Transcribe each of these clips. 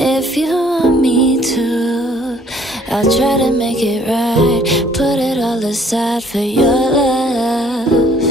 If you want me to, I'll try to make it right. Put it all aside for your love.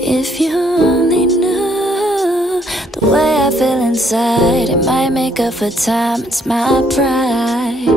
If you only knew the way I feel inside, it might make up for time. It's my pride.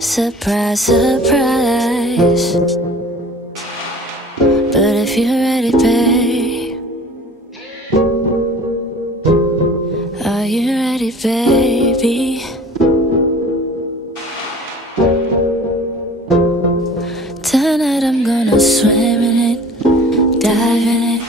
Surprise, surprise. But if you're ready, babe, are you ready, baby? Tonight I'm gonna swim in it, dive in it,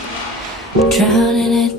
drown in it,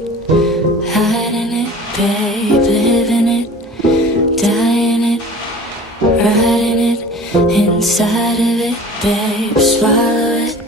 hide in it, babe, live in it, die in it, ride in it, inside of it, babe, swallow it.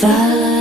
Và